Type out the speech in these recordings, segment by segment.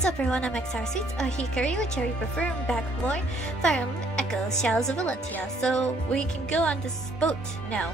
What's up everyone, I'm xSourSweets, a Hikari with Cherry Prefer, back more Emblem Echo Shadows of Valentia. So we can go on this boat now,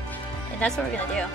and that's what we're gonna do.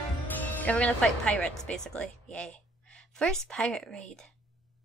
And we're gonna fight pirates, basically. Yay. First pirate raid.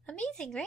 Amazing, right?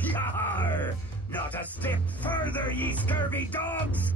Yar! Not a step further, ye scurvy dogs!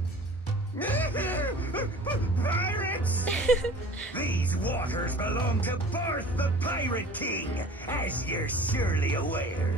Pirates! These waters belong to Barth the Pirate King, as you're surely aware.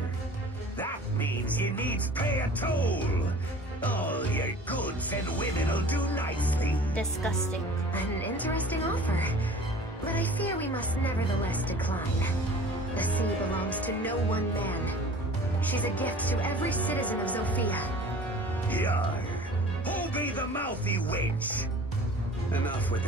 That means you needs pay a toll. All your goods and women'll do nicely. Disgusting. An interesting offer. But I fear we must nevertheless decline. The sea belongs to no one man. She's a gift to every citizen of Zofia.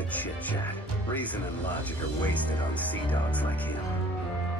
Enough chit-chat. Reason and logic are wasted on sea dogs like him.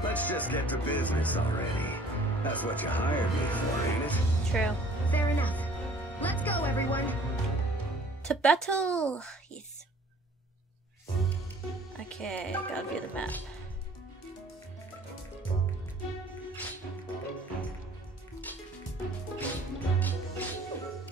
Let's just get to business already. That's what you hired me for, ain't it? True. Fair enough. Let's go, everyone. To battle! Yes. Okay, gotta view the map.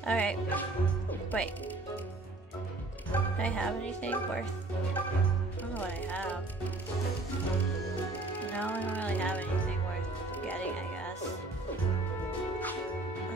Alright. Wait. Do I have anything worth? I don't know what I have. No, I don't really have anything worth getting, I guess.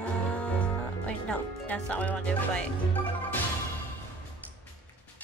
Uh, wait, no. That's not what I want to do. Wait.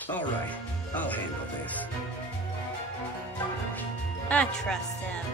All right, I'll handle this. I trust him.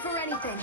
For anything.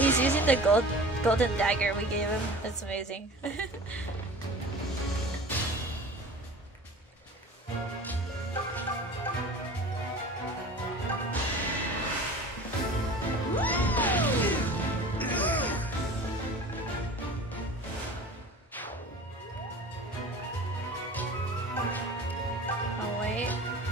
He's using the gold golden dagger we gave him. That's amazing.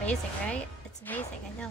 amazing, right? It's amazing, I know.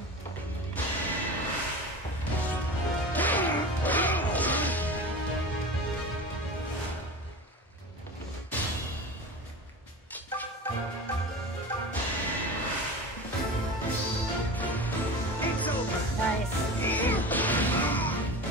Nice.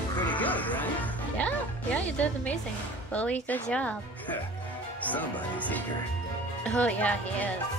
Pretty good, right? Yeah, yeah, you did amazing. Boey, good job. Somebody's eager. Oh yeah, he is.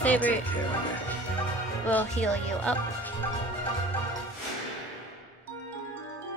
Okay, I'll Saber take care of it. will heal you up.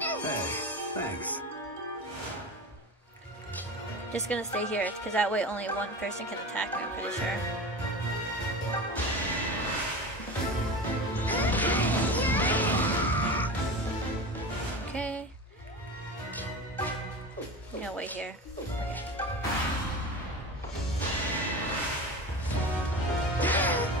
Hey, thanks. Just gonna stay here, because that way only one person can attack me, I'm pretty sure. Okay. I'm gonna wait here.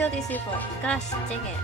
Kill these people? Gosh dang it.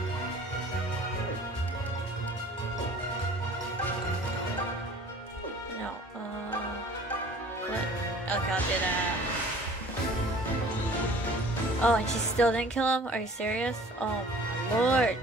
No, uh... What? Okay, I'll do that. Oh, and she still didn't kill him? Are you serious? Oh lord.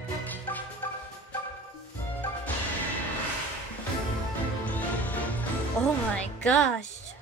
Oh my gosh.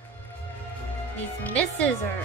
These misses are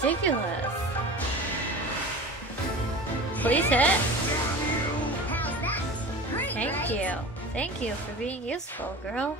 ridiculous. Please hit. How's that? Great, Thank you. Thank you for being useful, girl.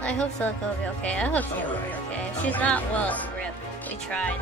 I hope Celica will be okay. I hope she will be okay. If she's not, well, rip. We tried.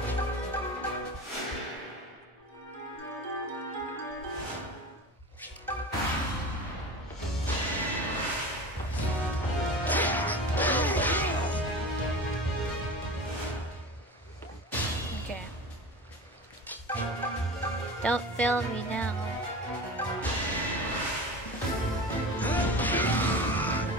Don't me now.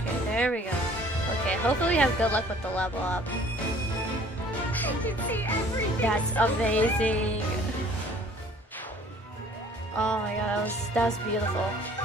Okay, there we go. Okay, hopefully we have good luck with the level up. I can see everything. That's amazing. Oh my god, that was that was beautiful.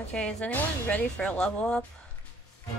Okay, is anyone ready for a level up? Mm,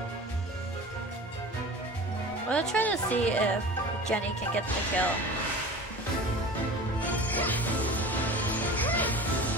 We'll try to see if Genny can get the kill.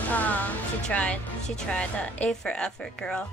Aw, she tried. She tried. Uh, A for effort, girl.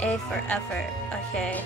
A for effort. Okay.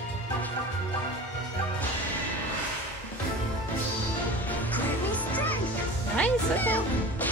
Nice, okay.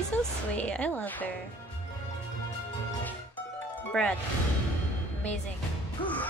She's so sweet. I love her. Bread. Amazing. Whew.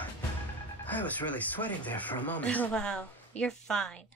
I was really sweating there for a moment. Oh, wow. You're fine.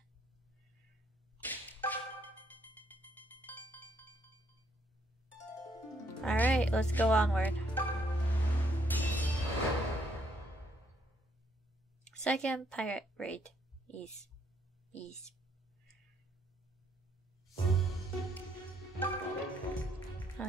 Alright, let's go onward. Second pirate raid. East. East.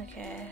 Okay.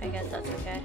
I guess that's okay.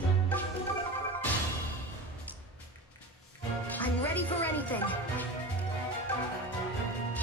I'm ready for anything.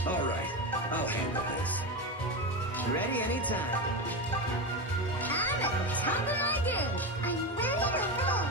All right, I'll handle this. Ready anytime. I'm at the top of my game. I'm ready to roll.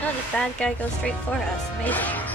No, the bad guy goes straight for us. Amazing.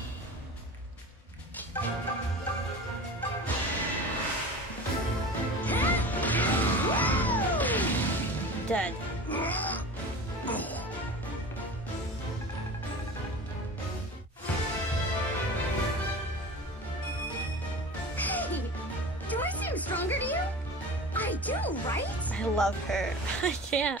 Right? I love her. I can't.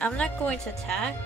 I'm not going to attack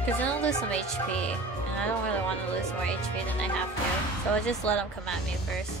because then I'll lose some HP, and I don't really want to lose more HP than I have to. So I'll just let him come at me first.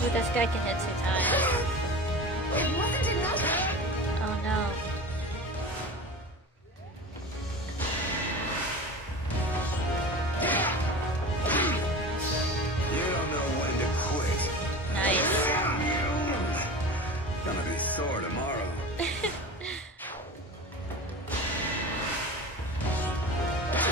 Ooh, this guy can hit two times. It wasn't enough. Oh no.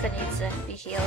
Bartha needs to be healed.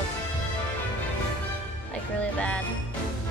Like really bad.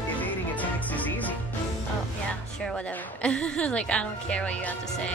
Evading attacks is easy. Oh yeah, sure, whatever. like I don't care what you have to say.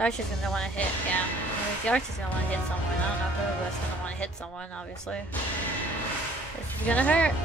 The archer's gonna want to hit, yeah. I mean, the archer's gonna want to hit someone. I don't know who, but it's gonna want to hit someone, obviously. This is gonna hurt. I'm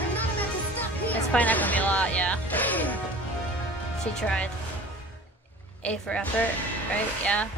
not about to stop here. It's probably not gonna be a lot, yeah. She tried. A for effort, right? Yeah.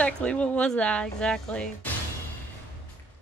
exactly, what was that? Exactly.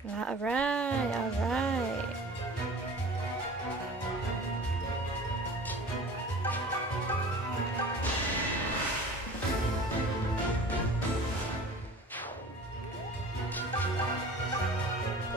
Alright, alright.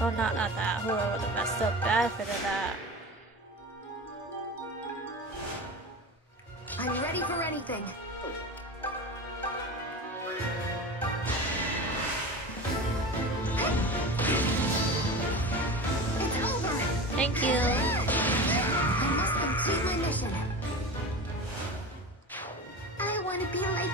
Oh, not, not that. I would have messed up bad did that. I'm ready for anything.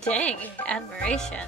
Dang. Admiration.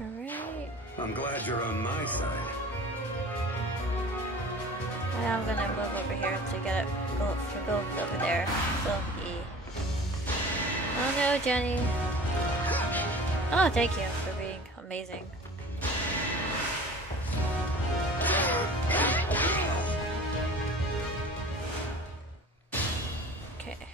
Alright. I'm glad you're on my side. I'm gonna move over here to get it go for gold over there. So Oh no, Genny. Oh, thank you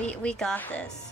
We we got this.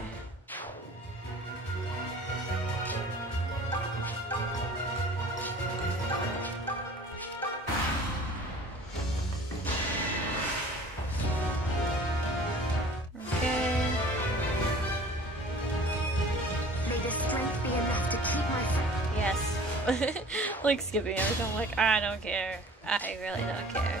Like skipping everything. I'm like, I don't care. I really don't care.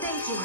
Thank you.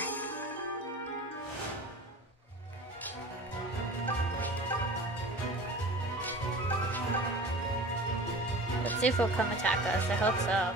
Let's see if he'll come attack us. I hope so.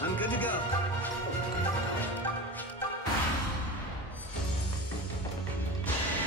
I'm good to go.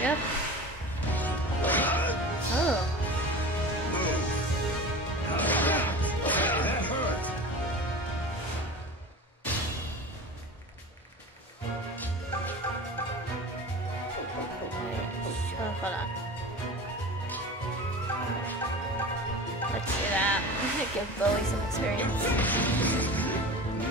Yep.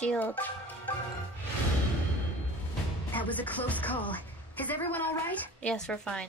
Shield. That was a close call. Is everyone all right? Yes, we're fine.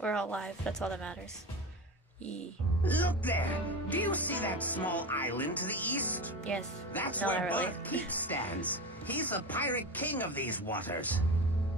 We're all alive. That's all that matters. Yee. Look there. Do you see that small island to the east? Yes. That's no, where not really. Barth Peak stands. He's the pirate king of these waters.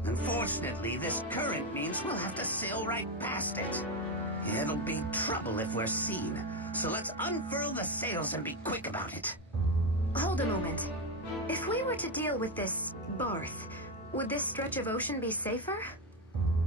Unfortunately, this current means we'll have to sail right past it. It'll be trouble if we're seen. So let's unfurl the sails and be quick about it. Hold a moment. If we were to deal with this Barth, would this stretch of ocean be safer?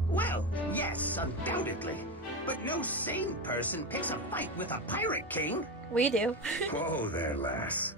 Well, yes, undoubtedly. But no sane person picks a fight with a pirate king. We do. Whoa there, lass.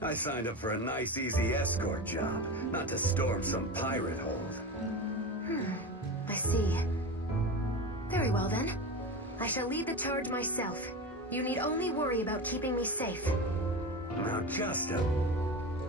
I signed up for a nice, easy escort job, not to storm some pirate hold. Hmm, I see. Very well then. I shall lead the charge myself. You need only worry about keeping me safe. Now, just a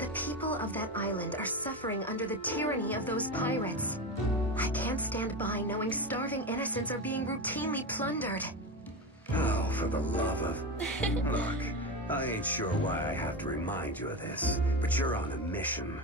The people of that island are suffering under the tyranny of those pirates. I can't stand by knowing starving innocents are being routinely plundered. Oh, for the love of... Look, I ain't sure why I have to remind you of this, but you're on a mission.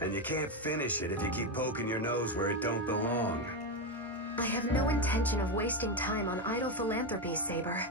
And you can't finish it if you keep poking your nose where it don't belong. I have no intention of wasting time on idle philanthropy, Saber.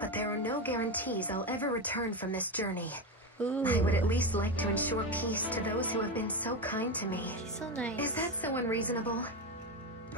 But there are no guarantees I'll ever return from this journey. I would at least like to ensure peace to those who have been so kind to me. she's so nice. Is that so unreasonable?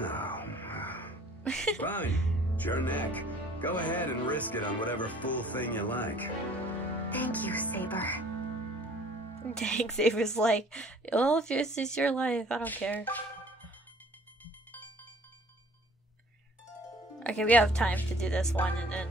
Oh. Fine. It's your neck. Go ahead and risk it on whatever fool thing you like. Thank you, Saber. Dang, Saber's like, oh, if this is your life, I don't care. Okay, we have time to do this one and then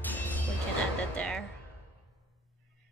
we can end it there.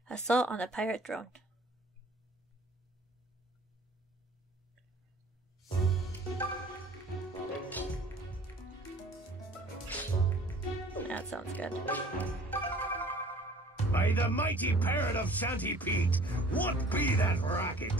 Assault on a pirate drone. That sounds good. By the mighty parrot of Shanty Pete, what be that racket?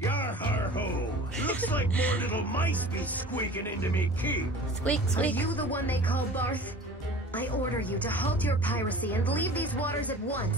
Yar har ho! Looks like more little mice be squeaking into me keep. Squeak, squeak. Are squeak. you the one they call Barth? I order you to halt your piracy and leave these waters at once.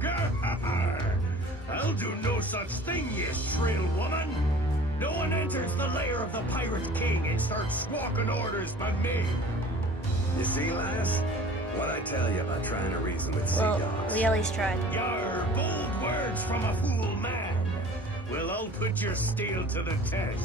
Gar! I'll do no such thing, you shrill woman! No one enters the lair of the Pirate King and starts squawking orders by me! You see, lass? What I tell you about trying to reason with sea Well, dogs. we at least tried. Yar, bold words from a fool man! Well, I'll put your steel to the test.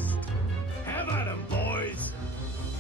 Have at 'em, boys!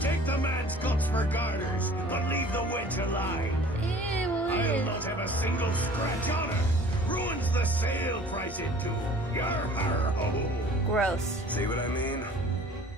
Take the man's guts for garters, but leave the wench alive! Ew, I'll weird. not have a single scratch on her! Ruins the sale price into! Yar har ho! Gross. See what I mean?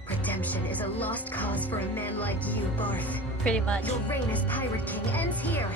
Redemption is a lost cause for a man like you, Barth. Pretty much. Your reign as Pirate King ends here.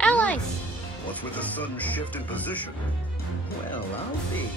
Allies! What's with the sudden shift in position? Well, I'll be.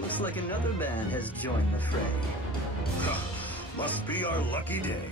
Looks like another band has joined the fray. Must be our lucky day.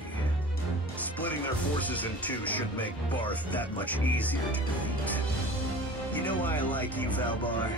Splitting their forces in two should make Barth that much easier to defeat. You know why I like you, Valbar?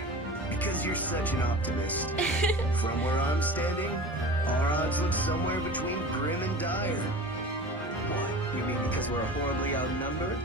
Because you're such an optimist. From where I'm standing, our odds look somewhere between grim and dire. What? You mean because we're horribly outnumbered?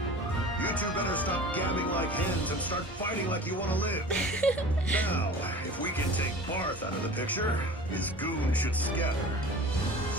You two better stop gabbing like hens and start fighting like you want to live. now, if we can take Barth out of the picture, his goons should scatter.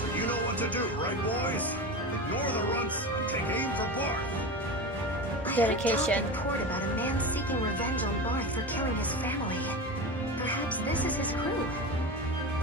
So you know what to do, right, boys? Ignore the runts and take aim for Barth. Dedication. talk in court about a man seeking revenge on Barth for killing his family. Perhaps this is his crew.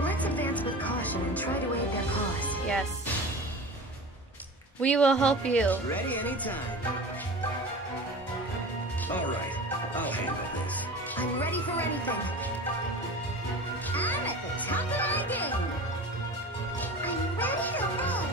Let's advance with caution and try to aid their cause. Yes. We will help you. Ready anytime. All right, I'll handle this. I'm ready for anything. I'm at the top of my game. I'm ready to roll.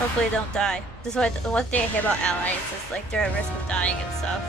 Hopefully they don't die. This is what the one thing I hate about allies is like they're at risk of dying and stuff.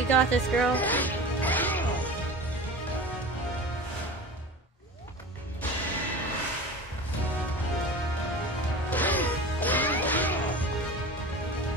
You got this, girl.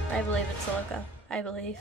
I believe in Celica. I believe.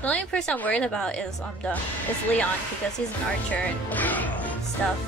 The only person I'm worried about is um the is Leon because he's an archer and stuff.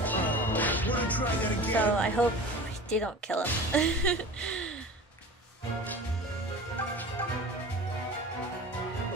So I hope they don't kill him.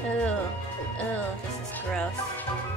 Ew. Ew, this is gross.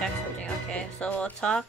check something. Okay, so we'll talk.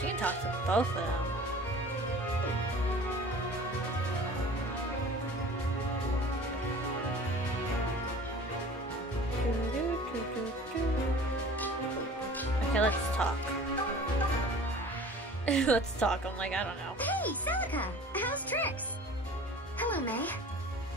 She can talk to both of them. Okay, let's talk. let's talk. I'm like, I don't know. Hey, Celica! How's Trix? Hello, Mae.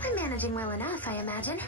I'm managing well enough, I imagine.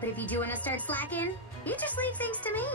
But if you do want to start slacking, you just leave things to me.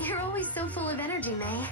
You're always so full of energy, Mae.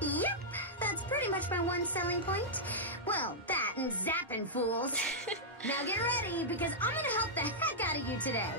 Yep, that's pretty much my one selling point. Well, that and zapping fools. now get ready, because I'm gonna help the heck out of you today.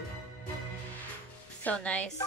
So nice.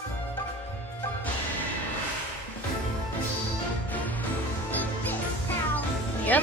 Eat this, pal. Yep.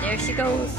There she goes.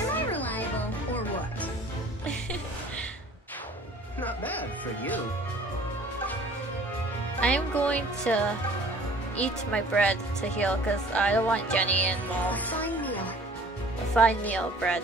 Bad for you. I am going to eat my bread to heal because I don't want Genny A involved. fine meal. A fine meal bread.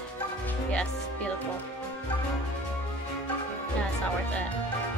Yes, beautiful. No, it's not worth it.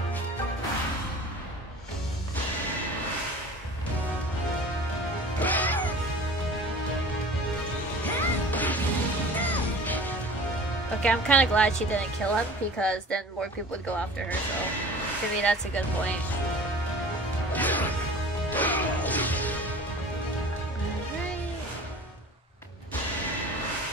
Okay, I'm kind of glad she didn't kill him because then more people would go after her, so to me that's a good point.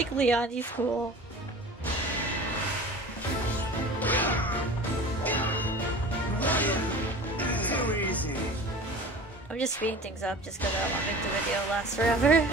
Like Leon, he's cool. I'm just speeding things up just because I don't want to make the video last forever.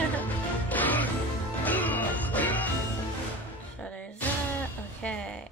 so there's that. Okay.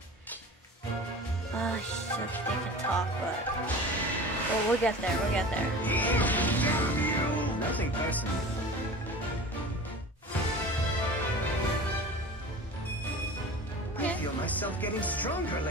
Ah, he said they can talk, but well, we'll get there. We'll get there.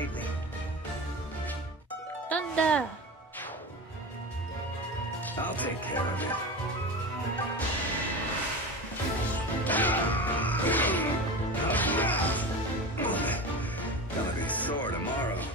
Stronger lately. Thunder. I'll take care of it. Gonna be sore tomorrow.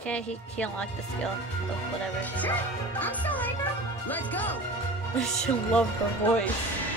Okay, he, he unlocked the skill. Oh, whatever. Sure, I'm still hyper. Let's go. she love her voice.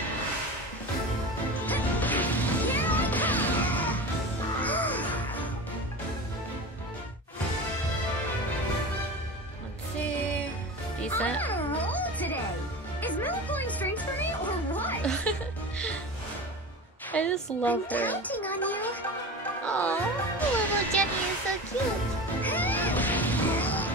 I just love her.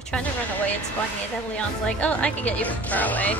Were trying to run away, it's funny, and then Leon's like, oh, I can get you from far away.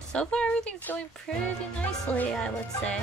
So far, everything's going pretty nicely, I would say.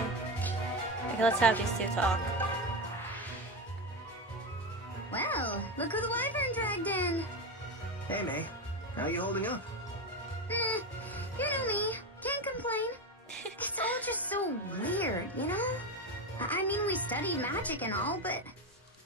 Okay, let's have these two talk. Mean, studied magic and all, but,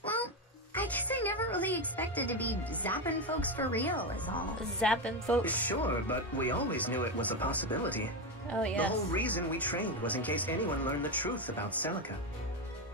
well, I guess I never really expected to be zapping folks for real, is all. Zapping folks. Sure, but we always knew it was a possibility. Oh, yes. The whole reason we trained was in case anyone learned the truth about Celica.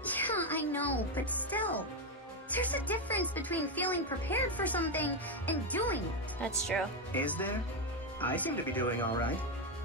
Yeah, I know, but still. There's a difference between feeling prepared for something and doing it. That's true. Is there? I seem to be doing all right.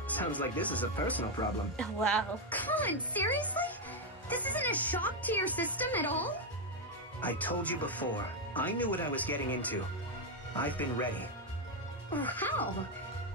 Sounds like this is a personal problem. Wow. Come on, seriously? This isn't a shock to your system at all? I told you before, I knew what I was getting into. I've been ready. Wow.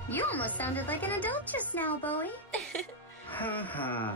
You almost sounded like an adult just now, Boey. Ha ha.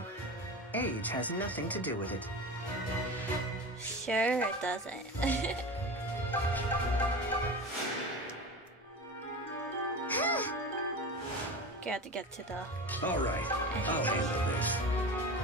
Age has nothing to do with it. Sure, it doesn't. Got to get to the. All right, I'll handle this.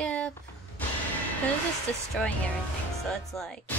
Because it's just destroying everything, so it's like, yeah.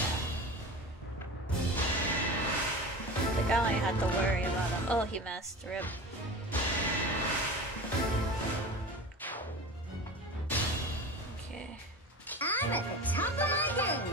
The guy I had to worry about him. Oh, he messed. Rip. Okay. I'm at the top of my game.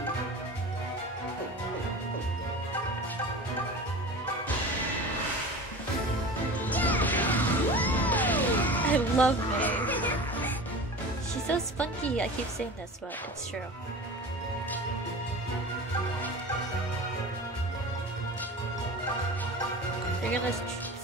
I love Mae. So spunky. I keep saying this, but it's true. They're gonna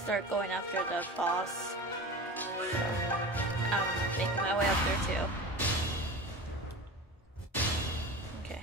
start going after the boss. So, I'm um, making my way up there too. Okay.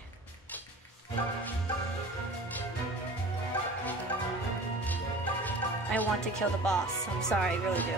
I want to kill the boss. I'm sorry, I really do.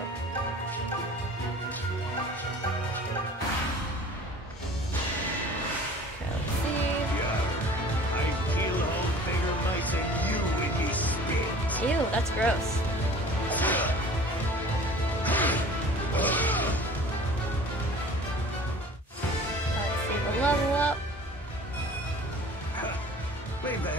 That's gross.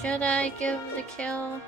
Should I give the kill?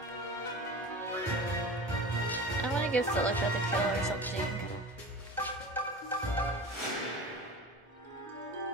I want to give Celica the kill or something.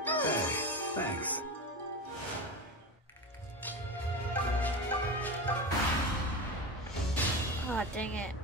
Hey, thanks. Oh, dang it.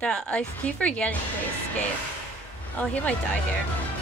That I keep forgetting to escape. Oh, he might die here.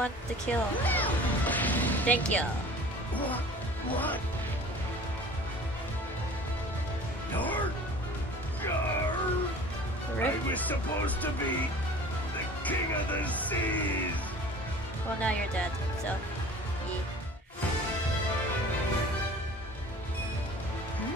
Want the kill. Thank you. What? What? Nor? Yarr! Rip. I was supposed to be the king of the seas. Well, now you're dead, so. Yee. Hmm?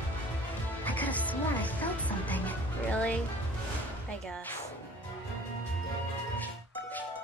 I could have sworn I felt something. Really?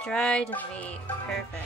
Dried meat. Perfect.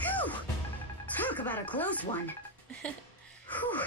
Phew! Talk about a close one. Whew.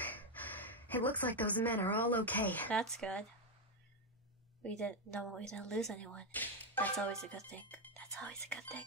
It looks like those men are all okay. That's good. We didn't no we didn't lose anyone. That's always a good thing. That's always a good thing.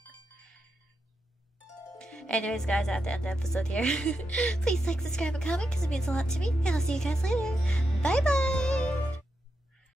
Anyways, guys, I have to end the episode here. Please like, subscribe, and comment because it means a lot to me. And I'll see you guys later. Bye bye!